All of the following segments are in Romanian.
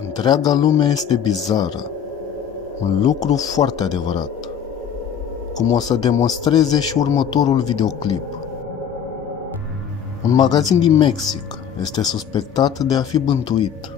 Întreaga lume este bizară. Un lucru foarte adevărat. Cum o să demonstreze și următorul videoclip. Un magazin din Mexic este suspectat de a fi bântuit.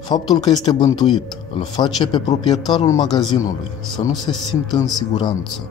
Faptul că este bântuit îl face pe proprietarul magazinului să nu se simtă în siguranță.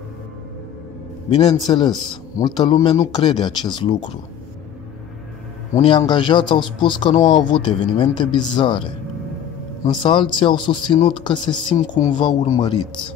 Bineînțeles, multă lume nu crede acest lucru. Unii angajați au spus că nu au avut evenimente bizare, însă alții au susținut că se simt cumva urmăriți.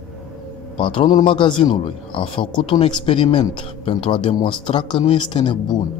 Patronul magazinului a făcut un experiment pentru a demonstra că nu este nebun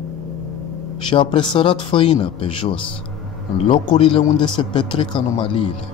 și a presărat făină pe jos, în locurile unde se petrec anomaliile.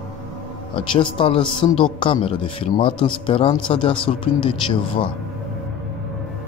Acesta lăsând o cameră de filmat în speranța de a surprinde ceva.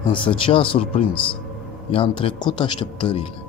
Însă ce a surprins? I-a întrecut așteptările.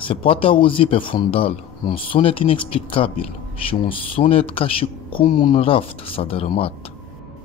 Se poate auzi pe fundal un sunet inexplicabil și un sunet ca și cum un raft s-a dărâmat.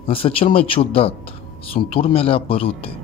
Însă cel mai ciudat sunt urmele apărute.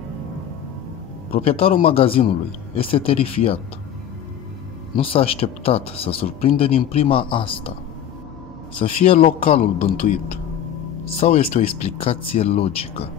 Proprietarul magazinului este terifiat. Nu s-a așteptat să surprindă din prima asta. Să fie localul bântuit sau este o explicație logică?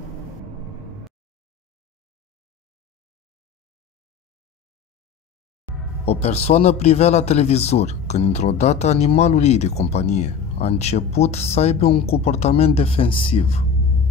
Persoană privea la televizor când într-o dată animalul ei de companie a început să aibă un comportament defensiv.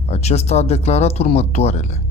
Acesta a declarat următoarele.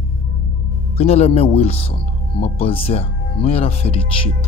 Câinele meu Wilson mă păzea, nu era fericit.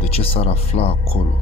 De ce s-ar afla acolo?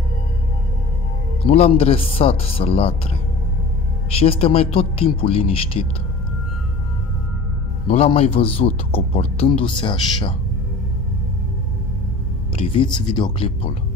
Nu l-am dresat să latre și este mai tot timpul liniștit. Nu l-am mai văzut comportându-se așa. Priviți videoclipul.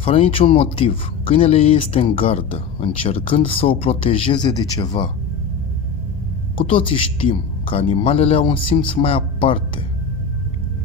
Fără niciun motiv, câinele ei este în gardă, încercând să o protejeze de ceva. Cu toții știm că animalele au un simț mai aparte.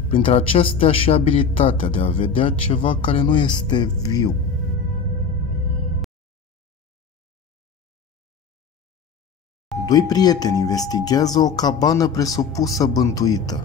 Printre acestea și abilitatea de a vedea ceva care nu este viu. Doi prieteni investigează o cabană presupusă bântuită.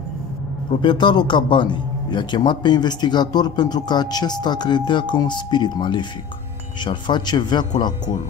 Proprietarul cabanei I-a chemat pe investigator pentru că acesta credea că un spirit malefic și-ar face veacul acolo.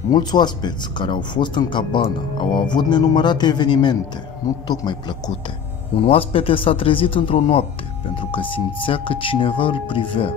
Mulți oaspeți care au fost în cabană au avut nenumărate evenimente, nu tocmai plăcute. Un oaspete s-a trezit într-o noapte pentru că simțea că cineva îl privea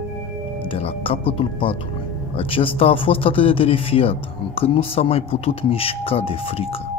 de la capătul patului. Acesta a fost atât de terifiat încât nu s-a mai putut mișca de frică.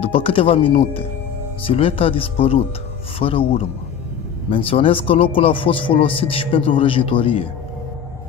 După câteva minute, silueta a dispărut, fără urmă. Menționez că locul a fost folosit și pentru vrăjitorie.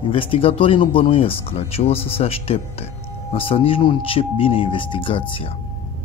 Investigatorii nu bănuiesc la ce o să se aștepte, însă nici nu încep bine investigația,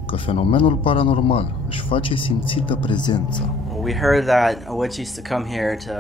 că fenomenul paranormal își face simțită prezența. We heard that a witch used to come here to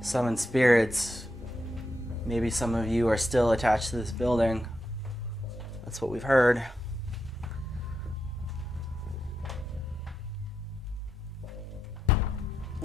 summon spirits. Maybe some of you are still attached to this building. That's what we've heard.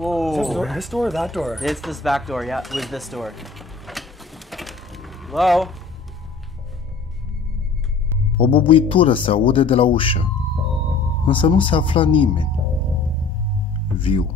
Whoa. This door, this door or that door? It's this back door, yeah, with this door. Hello? O bubuitură se aude de la ușă, însă nu se afla nimeni. Viu.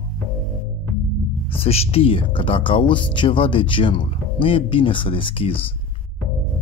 Se știe că dacă auzi ceva de genul, nu e bine să deschizi.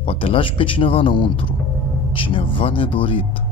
Poate lași pe cineva înăuntru, cineva nedorit.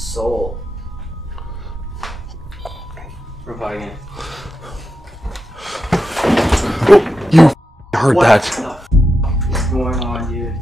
soul. We're. Oh, you f- heard what that. What the f- is going on, dude?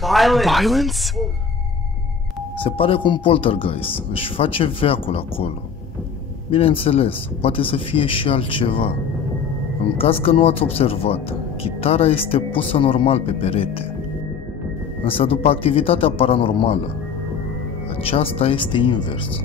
Violence. Violence? Se pare cum poltergeist își face veacul acolo. Bineînțeles, poate să fie și altceva. În caz că nu ați observat, chitara este pusă normal pe perete. Însă după activitatea paranormală, aceasta este invers.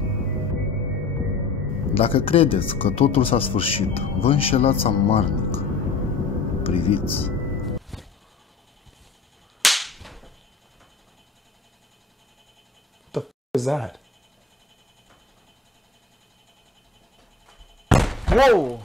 Dacă credeți că totul s-a sfârșit, vă înșelați amarnic. Priviți. What is that? Whoa.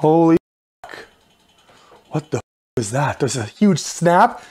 Holy f- What the is that? There's a huge snap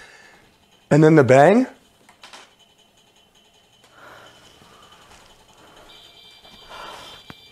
and then the bang?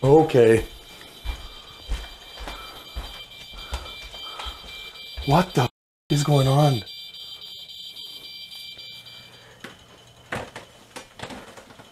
Okay. What the is going on?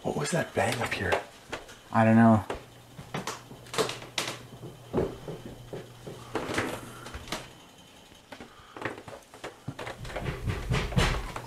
What was that bang up here? I don't know.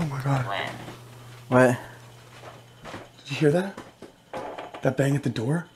Oh my god. What? Did you hear that? That bang at the door?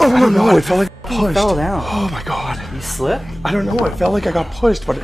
Oh I don't know. It felt like I got pushed. fell down. Oh my god. You slipped? I don't know. It felt like I got pushed, but it,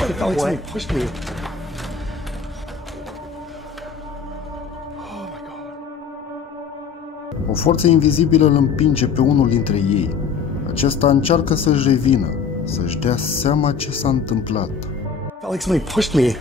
it felt like somebody pushed me. Oh my god. O forță invizibilă îl împinge pe unul dintre ei. Acesta încearcă să-și revină, să-și dea seama ce s-a întâmplat. It felt like somebody pushed me.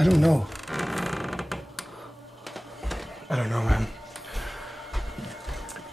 I don't know. I don't know, man.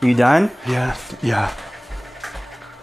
You done? Yeah, yeah.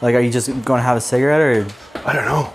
Like, are you just going to have a cigarette or? I don't know.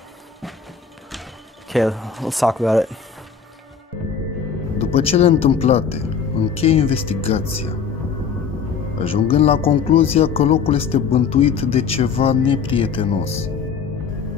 Okay, let's talk about it. După cele întâmplate, încheie investigația, ajungând la concluzia că locul este bântuit de ceva neprietenos.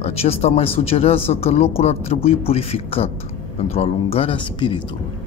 Acesta mai sugerează că locul ar trebui purificat pentru alungarea spiritului.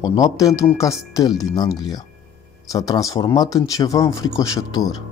O noapte într-un castel din Anglia s-a transformat în ceva înfricoșător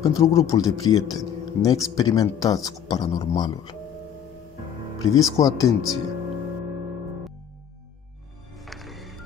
pentru grupul de prieteni neexperimentați cu paranormalul. Priviți cu atenție.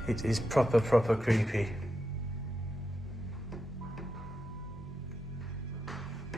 It is proper, proper creepy.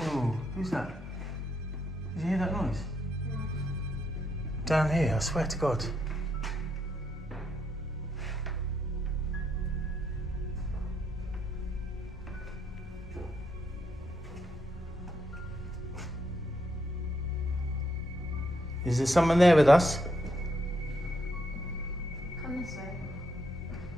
Oh, who's that? Did you hear that noise? Down here, I swear to God. Is there someone there with us?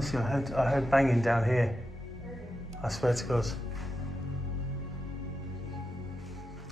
Honestly, I heard, I heard banging down here. I swear to God.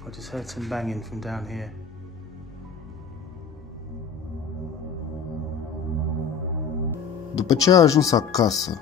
I just heard some banging from down here. După ce a ajuns acasă,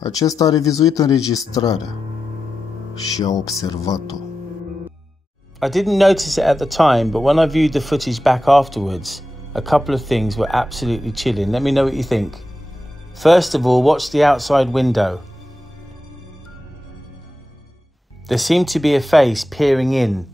acesta a revizuit înregistrarea și a observat-o. I didn't notice it at the time, but when I viewed the footage back afterwards, a couple of things were absolutely chilling. Let me know what you think. First of all, watch the outside window. There seemed to be a face peering in.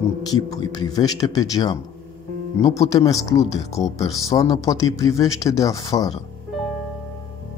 Un chip îi privește pe geam. Nu putem exclude că o persoană poate îi privește de afară.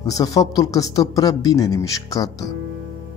Însă faptul că stă prea bine nemișcată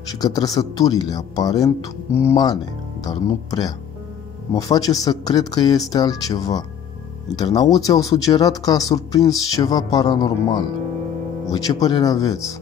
și că trăsăturile aparent umane, dar nu prea, mă face să cred că este altceva. Internauții au sugerat că a surprins ceva paranormal. Voi ce părere aveți?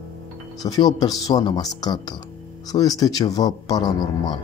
Să fie o persoană mascată sau este ceva paranormal?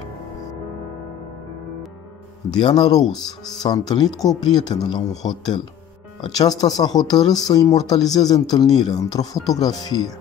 Diana Rose s-a întâlnit cu o prietenă la un hotel. Aceasta s-a hotărât să imortalizeze întâlnirea într-o fotografie,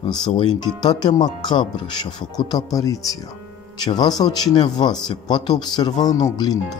însă o entitate macabră și-a făcut apariția. Ceva sau cineva se poate observa în oglindă.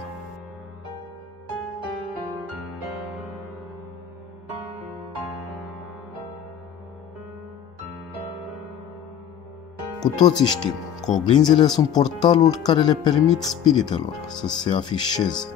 Cu toții știm că oglinzile sunt portalul care le permit spiritelor să se afișeze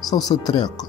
sau să treacă.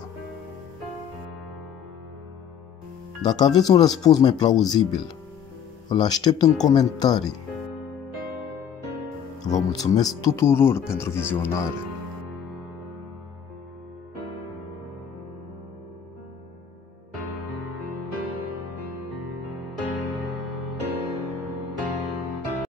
Dacă aveți un răspuns mai plauzibil, îl aștept în comentarii. Vă mulțumesc tuturor pentru vizionare.